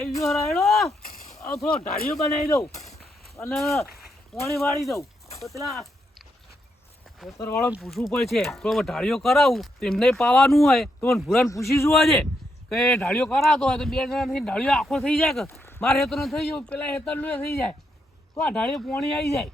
આવી ગયો રાયડો. થોડો ઢાળીઓ બનાવી દઉં અને પાણી વાળી દઉં. તો પેલા ખેતરવાળાને પૂછવું પડશે તો ઢાળીઓ કરાવું? તો એમને પાવાનું હોય તો મને ભૂરાને પૂછી જોવા છે કે ઢાળીઓ કરાવતો હોય તો બે જણાથી ઢાળીઓ આખો થઈ જાય કે મારે હેતરનો થઈ જાય પેલા હેતરનું થઈ જાય. તો આ ઢાળીઓ પાણી આવી જાય.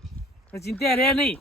ચિંતા રહે નહીં.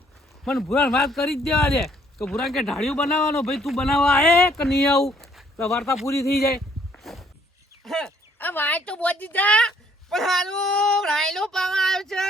મને ભૂરાને વાત કરી જ દેવા છે કે ભૂરા કે ઢાળીઓ બનાવવાનો, ભાઈ તું બનાવવા આવે કે નહીં આવું? વાર્તા પૂરી થઈ જાય. વાય તો બોધી જા. પણ હારું, રાયલો પાવા આવ્યો છે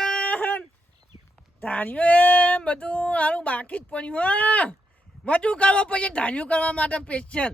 ધાર્યું એમ બધું હારું બાકી જ પડ્યું, હા. બધું કરવો પછી ધાર્યું કરવા માટે પેશન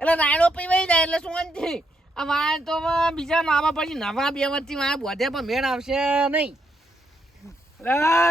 એટલે રાયડો પીવાઈ જાય એટલે શું નથી આ વાય તો બીજા નાવા પછી નવા બે વર્ષથી વાય બોધે પણ મેળ આવશે નહીં.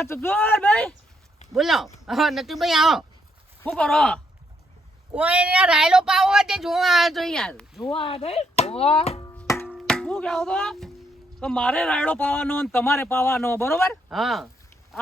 તો જોર ભાઈ. બોલો. હા નતુભાઈ આવો. શું કરો? કોઈ રાયલો પાવો તે જોવા આવ્યો તો યાર. જોવા ભાઈ શું કહેવો તો તો મારે રાયડો પાવાનો અને તમારે પાવાનો બરોબર? હા.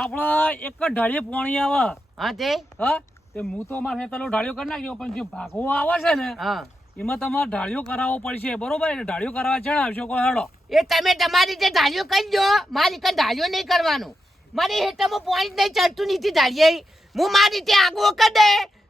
આપણો એક જ ઢાળીએ પોણી આવે. હા તે? હા? તે હું તો મારે હેતલો ઢાળીઓ કરી નાખ્યો પણ જે ભાગવો આવે છે ને હા. એમાં તમારે ઢાળીઓ કરાવવો પડશે બરોબર? એટલે ઢાળીઓ કરાવવા જણાવશો કોઈ હેડો. એ તમે તમારી રીતે ઢાળિયો કરી દો. મારી કઈ ધાર્યો નહીં કરવાનું. મારી હેઠળમાં પોઈન્ટ નહીં ચડતું નથી ઢાળીએ. હું મારી રીતે આગો કરી દે.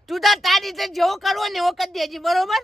તું તારી રીતે જેવો કરવો ને એવો કરી દેજે બરોબર?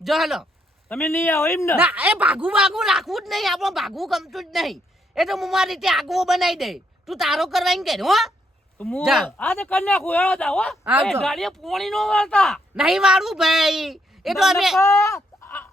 જો હલો. તમે નહીં આવો એમ ને? ના એ ભાગું ભાગું રાખવું જ નહીં આપણે ભાગવું ગમતું જ નહીં. એ તો હું મારી રીતે આગવો બનાવી દે. તું તારો કરવાની કે હો. હું આ તો હો. આવજો. પોણી નો વાળતા. નહીં વાળું ભાઈ. એ તો અમે આ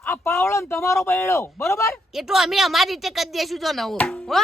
આ ને તમારો બૈડો બરોબર? એ તો અમે અમારી રીતે કરી દેશું જો નવો હો.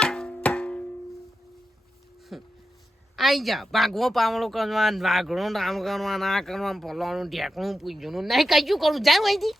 આઈ જા ભાગવો પાવડો કરવાનું વાઘણું નામ કરવાનું આ કરવાનું ફલવાનું ઢેકણું પૂજવાનું નહીં કઈ કરું? જાય અહીંથી.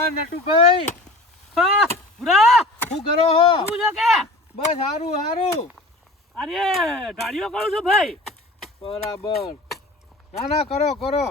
હા નટુભાઈ. હા ભૂરા શું કરો હો? શું છે કે? બસ સારું સારું અરે ઢાળીઓ કરું છું ભાઈ? બરાબર. ના ના કરો કરો.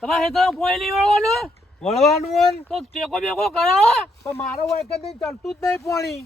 તમારે તો કોઈ નહીં વળવાનું? વળવાનું હોય તો ટેકો બેકો કરાવો. તો મારો હોય કદી ચડતું જ નહીં પાણી.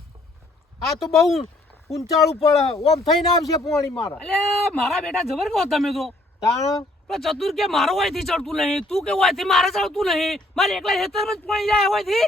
આ તો બહુ ઊંચાળું પડે ઓમ થઈને આવશે પાણી મારા. એટલે મારા બેટા જબર કહો તમે તો. તાણ? ચતુર કે મારો હોયથી ચડતું નહીં. તું કે હોયથી મારે ચડતું નહીં. મારે એકલા હેતરમાં જ પાણી જાય હોયથી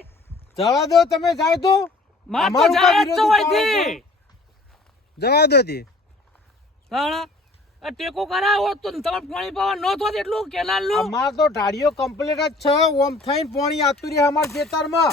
જવા દો તમે જાય તો. મારે તો જાય જ હોયથી જવા દો તે તાણા ટેકો કરાવો તો તમારે પાણી પાવા ન તો એટલું કેનાલનું અમાર તો ઢાળીઓ કમ્પ્લીટ જ છે. ઓમ થઈને પાણી આતું રહે અમાર ખેતરમાં.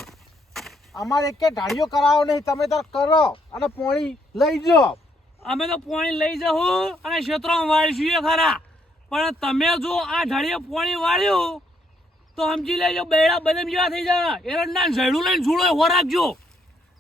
અમારે એક ઢાળીઓ કરાવો નહીં. તમે તાર કરો અને પાણી લઈ જાઓ. અમે તો પાણી લઈ જવું અને ક્ષેત્રો વાળશું ખરા. પણ તમે જો આ ઢાળીએ પાણી વાળ્યું તો સમજી લેજો બેડા બદમ જેવા થઈ જાય એરંડા ઝેડું લઈને ઝૂળો હો રાખજો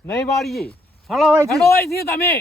નહીં વાળીએ. હળો હોય હેડો અહીંથી તમે.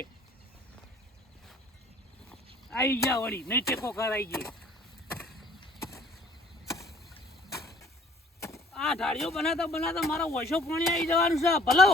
આઈ ગયા વળી નહીં ટેકો કરાઈ ગઈ આ ઢાળીઓ બનાવતા બનાવતા મારા વર્ષો પાણી આવી જવાનું છે. ભલે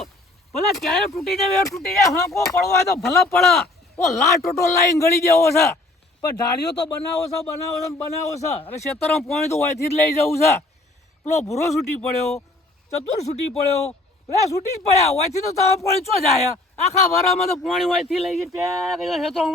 ભલે ક્યારે તૂટી જાય તૂટી જાય હાંકો પડવો હોય તો ભલે પડે. ઓ લા ટોટો લાઈન ગળી દેવો છે. પણ ઢાળીઓ તો બનાવો છે બનાવો છે બનાવો છે. અને ક્ષેત્રમાં પાણી તો અહીંથી જ લઈ જવું છે. પેલો ભૂરો છૂટી પડ્યો, ચતુર છૂટી પડ્યો. રે છૂટી જ પડ્યા. વાયથી તો તમે પાણી ચો જાય? આખા વરામાં તો પાણી વાયથી લઈ ગઈ. ત્યાં કઈ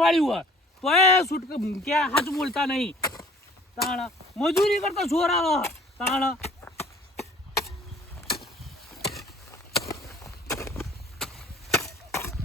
વાળ્યું હોય? તો એ છૂટ ક્યાં હાથ બોલતા નહીં. તાણ, મજૂરી કરતા છોરા તાણ.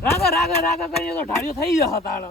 રાગા રાગા રાગા કરીએ તો ઢાળીઓ થઈ જશે, તાણ.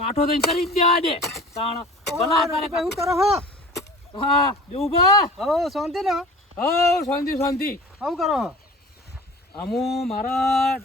કાંઠો થઈને કરી દેવા દે. તાણ ભલા તારે શું કરો હો. હા જેવું હો શાંતિ ને હો. શાંતિ શાંતિ. શું કરો હો. અમુ મારા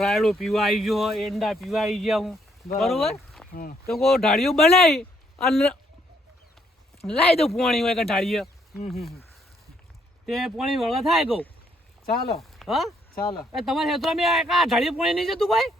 રાયડો પીવા આવી ગયો એંડા પીવા આવી ગયા હું. બરોબર. તો કોઈ ઢાળીઓ બનાવી અને લાવી દઉં પાણી હોય કે ઢાળીએ. તે પોણી વળવા થાય કહું. ચાલો. હા? ચાલો. તમારે હેતરો મેં આ પોણી નહીં જતું ભાઈ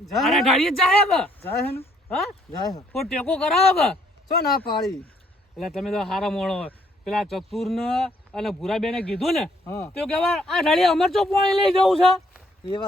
અરે ગાડી જ જાય કે જાય હે ને? હા? જાય હે. કોઈ ટેકો કરાવો કે છો ના પાડી? એટલે તમે તો હારા મોણો પેલા ચતુર ને અને ભૂરાબેને કીધું ને તો કેવા આ ઢાળી અમાર તો પાણી લઈ જવું છે.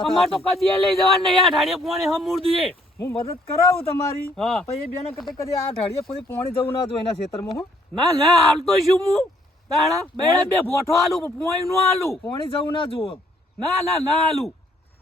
અમારે તો. કદી લઈ જવા નહીં આ ઢાળીએ પાણી હમૂળ દઈએ હું મદદ કરાવું તમારી હા. પછી એ બેને કદી કદી આ ઢાળીએ ફરી પાણી જવું ના જોઈએ એના ખેતરમાં હો. ના ના હાલતો શું હું? તાણા બે બે ભોઠો આલું પણ પોઈ નું આલું. પોણી જવું ના જુઓ. ના ના ના આલું.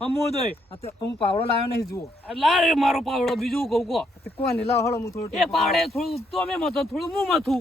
હમુદય આ તો હું પાવડો લાવ્યો નહીં જુઓ. લારે મારો પાવડો બીજું કહું કો તે કોને લાવ હળો હું થોડું એ પાવડે થોડું તો મેં મથું થોડું હું મથું?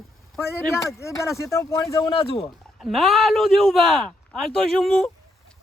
એ પેલા ક્ષેત્રમાં પાણી જવું ના જુઓ. ના લો દેવું બા. હાલ તો શું હું?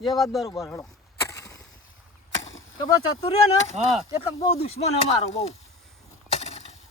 એ વાત બરોબર હળો. તો બસ ચતુર ને હા. એટલે બહુ દુશ્મન અમારો બહુ.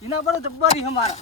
એના પર જબ્બરી અમારા.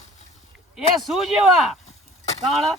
એ શું જેવા તાણા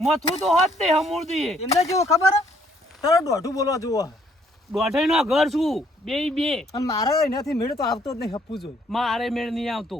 મથું તો હોત તે હમુર દઈએ એમને જેવું ખબર હે? દોઢું બોલવા જુઓ. દોઢાઈ નો ઘર છું બે બે. અને મારે એનાથી મેળ તો આવતો જ નહીં હપવું જોઈએ મારે મેળ નહીં આવતો.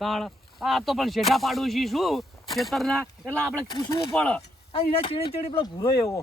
તાણ આ તો પણ શેઠા પાડોશી શું ખેતરના. એટલે આપણે પૂછવું પડે. આ એના ચીડી ચીડી પેલો ભૂરો એવો.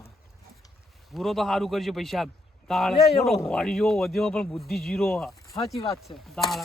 ભૂરો તો સારું કરજો પૈસા. તાળ એવો. હોળિયો વધ્યો પણ બુદ્ધિ જીરો સાચી વાત છે. તાળ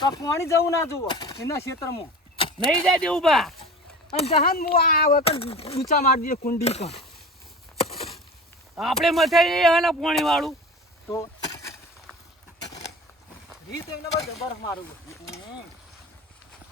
તો કોણી જવું ના જુઓ એના ક્ષેત્રમાં. નહીં જાય દેવું બા. અને જહાન હું આ વખત ઊંચા મારી દઈએ કુંડી kan. આપણે મથે હે ને પાણી વાળું તો રીત એમને બસ જબર મારું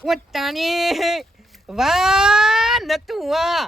પોતાની વાહ નતું વાહ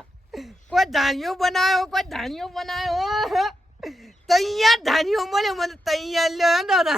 કોઈ ધાન્યો બનાવ્યો કોઈ ધાન્યો બનાવ્યો તૈયાર ધાન્યો મળ્યો મને તૈયાર લ્યો ને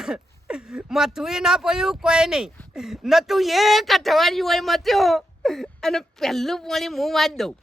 મથું એ ના પડ્યું કોઈ નહીં. નતું એક અઠવાડિયું હોય મત્યો અને પહેલું પાણી હું વાંચ દઉં.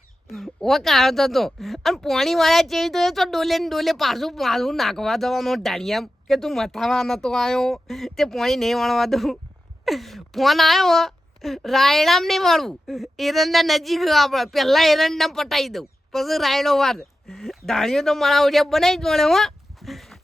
ઓ કાઢતો તો અને પાણી વાળા ચે તો એ તો ડોલે ને ડોલે પાછું પાછું નાખવા દેવાનો ઢાળિયામ કે તું મથાવા નતો આવ્યો તે પાણી નહીં વાળવા દઉં. ફોન આવ્યો હો. રાયડામ નહીં વાળવું. એરંડા નજીક આપણે પહેલાં એરંડા પટાઈ દઉં. પછી રાયડો વાર ધાણીઓ તો મારા ઓડિયા બનાવી જ મળે હો.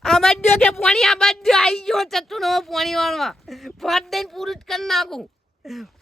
આ બાજુ કે પાણી, આ બાજુ આવી ગયો ચતું નો પાણી વાળવા. ફાટ દઈને પૂરું જ કરી નાખું.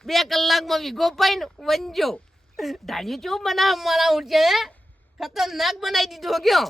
બે કલાકમાં વીઘો પાઈને વંજો. ધાણીઓ ચૂપ બનાવ મારા ઓડિયા ખતરનાક બનાવી દીધો ગયો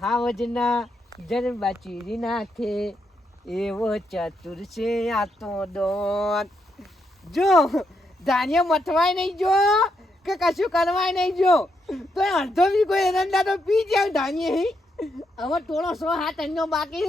હા વજના જરબા ચીરી નાખે, એવો ચતુર છે આ તો દોત જો ધાન્ય મથવાય નહીં જો, કે કશું કરવાય નહીં જો. તો અડધો બી કોઈ એરંડા તો પી જાય ધાન્ય હવે ટોળો સો હાથ અન્યો બાકી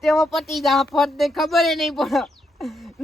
તેમાં પતી જા ફરતે ખબર નહીં પડે.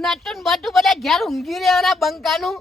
નટુન બટુ બધા ઘેર ઊંઘી રહેવાના બંકાનું.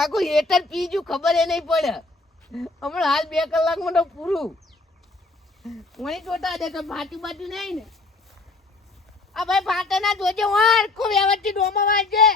આખું હેટર પીજું ખબર એ નહીં પડે. હમણાં હાલ બે કલાકમાં તો પૂરું. વળી જોતા દે તો ફાટ્યું બાટ્યું નહીં ને. આ ભાઈ ફાટે ના જોજે વાર વ્યવસ્થિત ડોમો વાંચે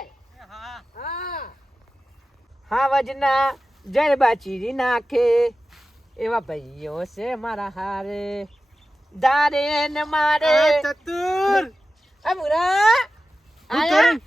હા. હા વજના જરબા ચીરી નાખે. એવા ભાઈઓ છે મારા હારે. દારે ને મારે ચતુર. આ મુરા આયા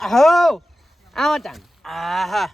આહો આવો તાન. આહા.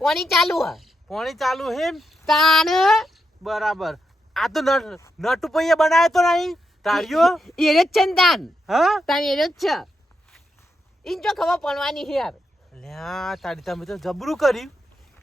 પાણી ચાલુ હે પાણી ચાલુ હેમ? તાન. બરાબર. આ તો નટ નટુ પૈયે બનાવ્યો તો નહીં? તાળીઓ? એરે જ છે ને તાન. હા? તાન એરે જ છે. ઇન જો ખબર પડવાની છે યાર. લ્યા તારી તમે તો જબરું કર્યું.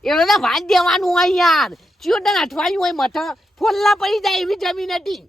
એનો તો વાત દેવાનું હોય યાર. ચિયો તને અઠવાડિયું હોય મઠ ફોલ્લા પડી જાય એવી જમીન હતી.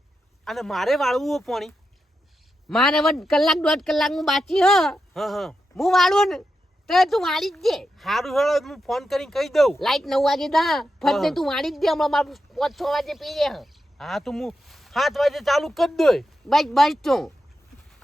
અને મારે વાળવું હોય પાણી. મારે વન કલાક દોઢ કલાક હું બાકી હ. હા હા. હું વાળું ને તો તું વાળી જ દે. સારું હેળો હું ફોન કરીને કહી દઉં. લાઈટ નવ વાગે તા ફરતે તું વાળી જ દે. હમણાં મારું પાંચ છ વાગે પી લે હા તો હું સાત વાગે ચાલુ કરી દોય. બસ બસ તું.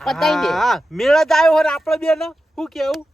પતાઈ દે. હા મેળા જ આવ્યો હોય આપણે બે ને શું કેવું?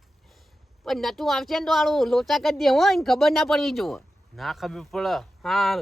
પણ નતું આવશે ને તો આળું લોચા કરી દે હો એને ખબર ના પડવી જો ના ખબર પડે. હા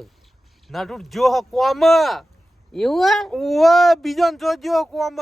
નટુ જો હ કોમ. એવું હે? ઓ બીજો જો જો કોમ.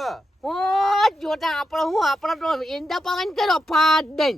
ઓ આપણે હું આપણે તો એંદા પવન કરો ફાટ દઈ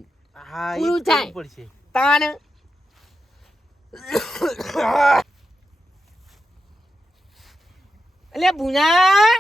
હા પૂરું થાય. પડશે. તાણ. એટલે ભૂના.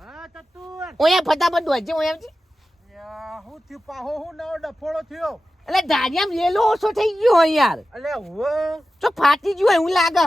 હા ચતુર ઓયા ફટાફટ દોડજે ઓયા હું થયું પાહો હું નવો ડફોળો થયો. એટલે ધારિયામ લેલો ઓછો થઈ ગયો હોય યાર. એટલે હવે તો ફાટી ગયો હું લાગે.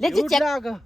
લે ચેક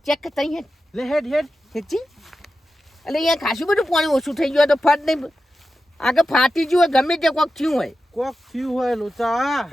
ચેક તઈ લે હેડ હેડ. હેચી એટલે અહીંયા ખાસું બધું પાણી ઓછું થઈ ગયું તો ફટ નહીં. આગળ ફાટી ગયું હોય ગમે તે કોક થયું હોય. કોક થયું હોય લોચા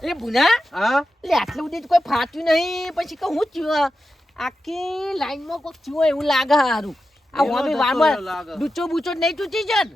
એટલે ભૂના હા? એટલે આટલું બધું કોઈ ફાટ્યું નહીં. પછી કે હું થયું? આખી લાઈનમાં કોક થયું હોય એવું લાગે હારું. આ હોમી વારમાં. ડૂચો બૂચો નહીં તૂટી જ ને.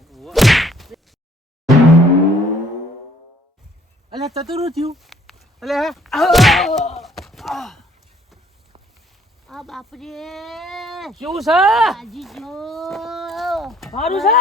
ચતુરું થયું. અલે હા. આ બાપરે. શું છે? આજી જો. મારું છે?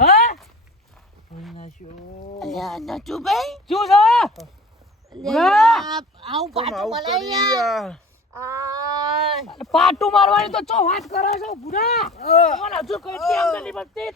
હા? અલ્યા નચુભાઈ શું છે? આવું પણ પાછું આવું બોલાય કરી યાર યાર. આય. પાટું મારવાની તો ચો વાત કરો છો ભૂરા? તમને હજુ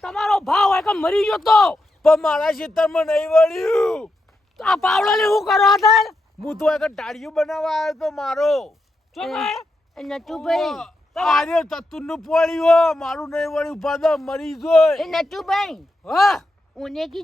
તમારો ભાવ હોય કે મરી ગયો તો? પણ મારા ખેતરમાં નહીં વળ્યું. આ પાવડા ને હું કરો હતા? હું તો એક ટાળિયું બનાવવા આવ્યો તો મારો. નટુભાઈ પોળ્યું મારું નહીં વળ્યું પાદા મરી જોય. એ નટુભાઈ હા? ઉને. કે.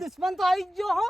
દુશ્મન તો આવી ગયો હો.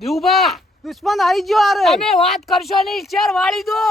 દેવુભા દુશ્મન આવી ગયો અરે તમે વાત કરશો નહીં ચાર વાળી દો.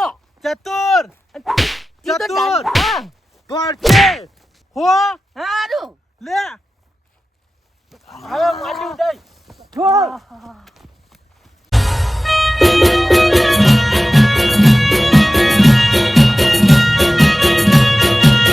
ચતુર. ચતુર. તાર- હો. હારું. લે. હવે માટી ઉડાય છોડ